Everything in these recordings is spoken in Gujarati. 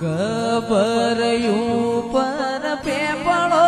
ગભરયું પર પેપળો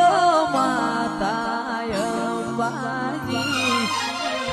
માતા અંબાજી.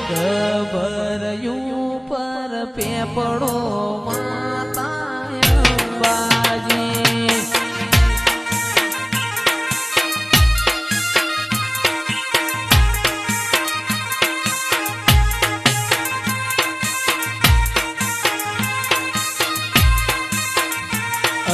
ગભરયું પર પેપળો માતા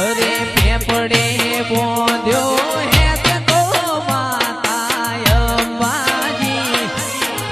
અરે પેપડે બોંધ્યો હેત તો માતા અંબાજી.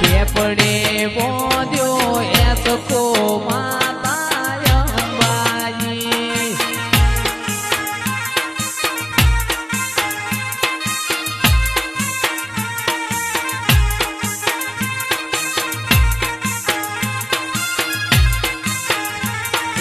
પેપડે બોંધ્યો હેત કો માતા અંબાજી.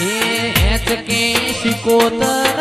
એ હેત કે શિકોતર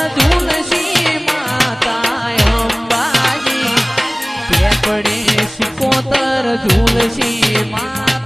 પેપડે શિકોતર ઝુલસી માતા